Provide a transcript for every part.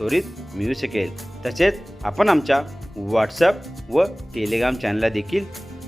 त्वरित मिळू शकेल. तसेच आपण आमच्या व्हॉट्सअप व टेलिग्राम चॅनलला देखील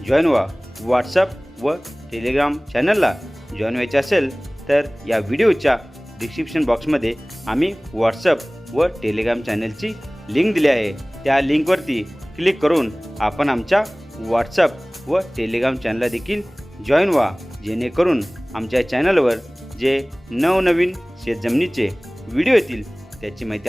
जॉईन व्हा. व्हॉट्सअप व टेलिग्राम चॅनलला जॉईन व्हायचे असेल तर या व्हिडिओच्या डिस्क्रिप्शन बॉक्समध्ये आम्ही व्हॉट्सअप व टेलिग्राम चॅनलची लिंक दिली आहे. त्या लिंकवरती क्लिक करून आपण आमच्या व्हॉट्सअप व टेलिग्राम चॅनलला देखील जॉईन व्हा. जेणेकरून आमच्या चॅनलवर जे नवनवीन शेतजमिनीचे व्हिडिओ येतील त्याची माहिती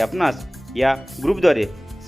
आपणास या ग्रुपद्वारे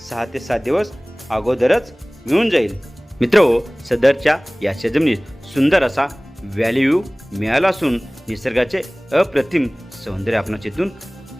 सहा ते सात दिवस अगोदरच मिळून जाईल. मित्र हो, सदरच्या या शेतजमिनीत सुंदर असा व्हॅल्यू मिळाला असून निसर्गाचे अप्रतिम सौंदर्य आपणास इथून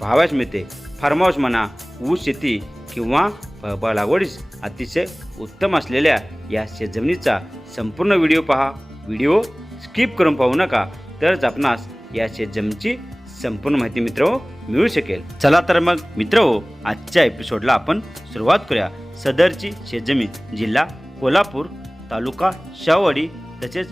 पाहावयास मिळते. फार्म हाऊस म्हणा ऊस शेती किंवा फळबाग लागवडीस अतिशय उत्तम असलेल्या या शेतजमिनीचा संपूर्ण व्हिडिओ पहा. व्हिडिओ स्किप करून पाहू नका. तरच आपणास या शेतजमिनीची संपूर्ण माहिती मित्र मिळू शकेल. चला तर मग मित्र हो, आजच्या एपिसोडला आपण सुरुवात करूया. सदरची शेतजमीन जिल्हा कोल्हापूर तालुका शाहवाडी तसेच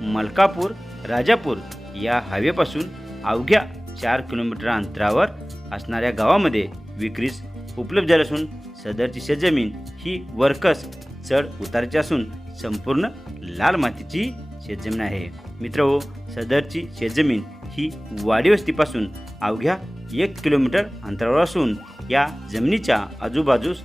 मलकापूर राजापूर या हायवेपासून अवघ्या चार किलोमीटर अंतरावर असणाऱ्या गावामध्ये विक्रीस उपलब्ध झाली असून सदरची शेतजमीन ही वरकस चढ उतारची असून संपूर्ण लाल मातीची शेतजमीन आहे. मित्र हो, सदरची शेतजमीन ही वाडी वस्तीपासून अवघ्या एक किलोमीटर अंतरावर असून या जमिनीच्या आजूबाजूस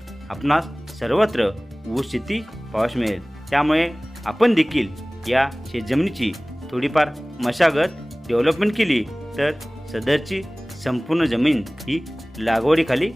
आपणास सर्वत्र ऊस शेती पावस मिळेल. त्यामुळे आपण देखील या शेतजमिनीची थोडीफार मशागत डेव्हलपमेंट केली तर सदरची संपूर्ण जमीन ही लागवडीखाली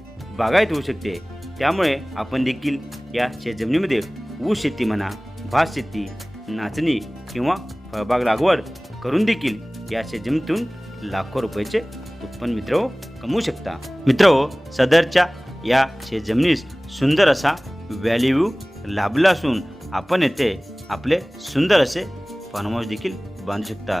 बागायत होऊ शकते. त्यामुळे आपण देखील या शेतजमिनीमध्ये ऊस शेती म्हणा भात शेती नाचणी किंवा फळबाग लागवड करून देखील या शेतजमिनीतून लाखो रुपयाचे उत्पन्न मित्र कमवू शकता. मित्र सदरच्या या शेतजमिनीस सुंदर असा व्हॅल्यू लाभला असून आपण येथे आपले सुंदर असे फार्म देखील बांधू शकता.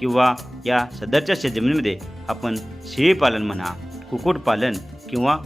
किंवा या सदरच्या शेतजमिनीमध्ये आपण शेळीपालन म्हणा कुक्कुटपालन किंवा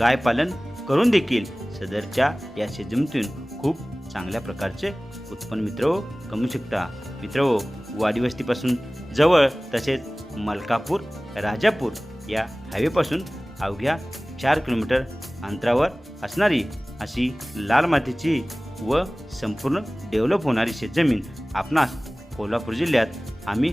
गायपालन करून देखील सदरच्या या शेतजमिनीतून खूप चांगल्या प्रकारचे उत्पन्न मित्र कमवू शकता. मित्र हो, वाडीवस्तीपासून जवळ तसेच मलकापूर राजापूर या हायवेपासून अवघ्या चार किलोमीटर अंतरावर असणारी अशी लाल मातीची व संपूर्ण डेव्हलप होणारी शेतजमीन आपणास कोल्हापूर जिल्ह्यात आम्ही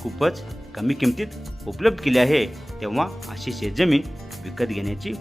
खूपच कमी किमतीत उपलब्ध केली आहे. तेव्हा अशी शेतजमीन विकत घेण्याची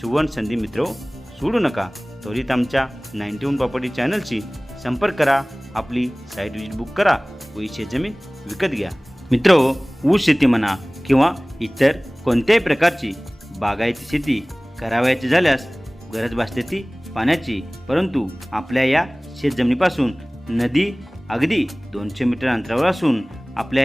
सुवर्ण संधी मित्र हो, सोडू नका. त्वरित आमच्या नाईन्टी वन प्रॉपर्टी चॅनलशी संपर्क करा. आपली साईट विजिट बुक करा. व जमीन शेतजमीन विकत घ्या. मित्र ऊस शेती म्हणा किंवा इतर कोणत्याही प्रकारची बागायती शेती करावयाची झाल्यास गरज भासते ती पाण्याची. परंतु आपल्या या शेतजमिनीपासून नदी अगदी दोनशे मीटर अंतरावर असून आपल्या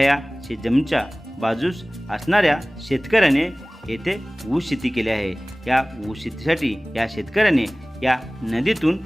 या शेतजमिनीच्या बाजूस असणाऱ्या शेतकऱ्याने येथे ऊस शेती केली आहे. या ऊस शेतीसाठी या शेतकऱ्याने या नदीतून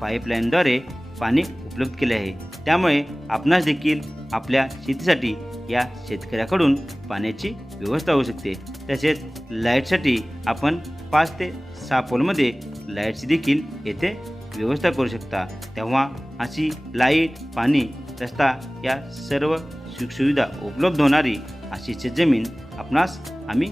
पाईपलाईनद्वारे पाणी उपलब्ध केले आहे. त्यामुळे आपणास देखील आपल्या शेतीसाठी या शेतकऱ्याकडून पाण्याची व्यवस्था होऊ शकते. तसेच लाईटसाठी आपण पाच ते सहा पोलमध्ये लाईटची देखील येथे व्यवस्था करू शकता. तेव्हा अशी लाइट पाणी रस्ता या सर्व सुखसुविधा उपलब्ध होणारी अशी शेतजमीन आपणास आम्ही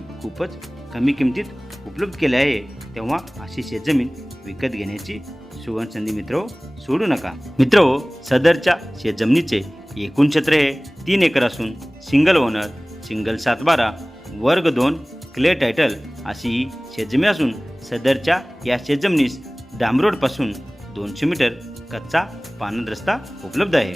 खूपच कमी किमतीत उपलब्ध केली आहे. तेव्हा अशी शेतजमीन विकत घेण्याची सुवर्णसंधी मित्र सोडू नका. मित्र सदरच्या शेतजमिनीचे एकूण क्षेत्र हे तीन एकर असून सिंगल ओनर सिंगल सातबारा वर्ग दोन क्ले टायटल अशी ही शेतजमीन असून सदरच्या या शेतजमिनीस डांबरोडपासून दोनशे मीटर कच्चा पानद रस्ता उपलब्ध आहे.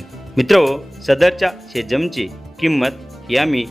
मित्र सदरच्या शेतजमीनची किंमत ही आम्ही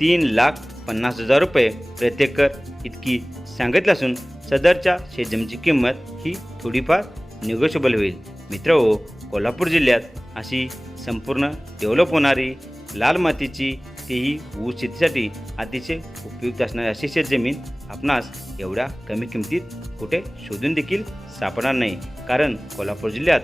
तीन लाख पन्नास हजार रुपये प्रत्येकर इतकी सांगितलं असून सदरच्या शेतजमीची किंमत ही थोडीफार निगोशेबल होईल. मित्र हो, कोल्हापूर जिल्ह्यात अशी संपूर्ण डेव्हलप होणारी लाल मातीची तीही ऊस शेतीसाठी अतिशय उपयुक्त असणारी अशी शेतजमीन आपणास एवढ्या कमी किमतीत कुठे शोधून देखील सापडणार नाही. कारण कोल्हापूर जिल्ह्यात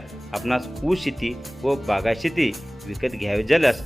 आपणास ऊस शेती व बागा शेती विकत घ्यावी झाल्यास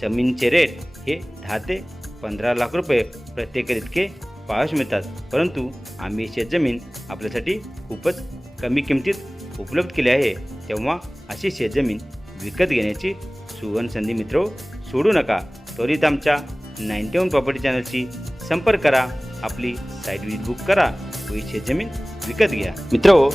जमीनचे रेट हे दहा ते पंधरा लाख रुपये प्रत्येक इतके पाहायला मिळतात. परंतु आम्ही शेतजमीन आपल्यासाठी खूपच कमी किमतीत उपलब्ध केली आहे. तेव्हा अशी शेतजमीन विकत घेण्याची सुवर्ण संधी मित्र सोडू नका. त्वरित आमच्या नाईन्टी वन प्रॉपर्टी चॅनलशी संपर्क करा. आपली साईट विजिट बुक करा व शेतजमीन विकत घ्या. मित्र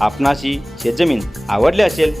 आपणाशी शेतजमीन आवडली असेल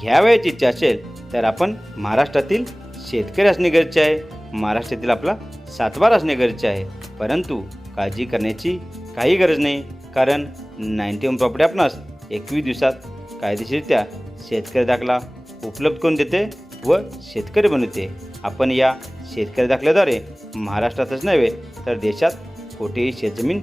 घ्यावयाची इच्छा असेल तर आपण महाराष्ट्रातील शेतकरी असणे गरजेचे आहे. महाराष्ट्रातील आपला सातबार असणे गरजेचे आहे. परंतु काळजी करण्याची काही गरज नाही. कारण नाईन्टी वन प्रॉपर्टी आपणास एकवीस दिवसात कायदेशीररित्या शेतकरी दाखला उपलब्ध करून देते व शेतकरी बनवते. आपण या शेतकरी दाखल्याद्वारे महाराष्ट्रातच नव्हे तर देशात कोठेही शेतजमीन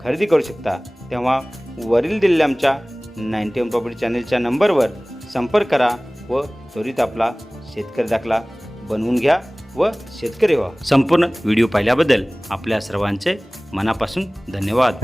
खरेदी करू शकता. तेव्हा वरील दिलेल्या आमच्या नाईन्टी वन प्रॉपर्टी चॅनलच्या नंबरवर संपर्क करा व त्वरित आपला शेतकरी दाखला बनवून घ्या. व शेतकरी व्हा. संपूर्ण व्हिडिओ पाहिल्याबद्दल आपल्या सर्वांचे मनापासून धन्यवाद.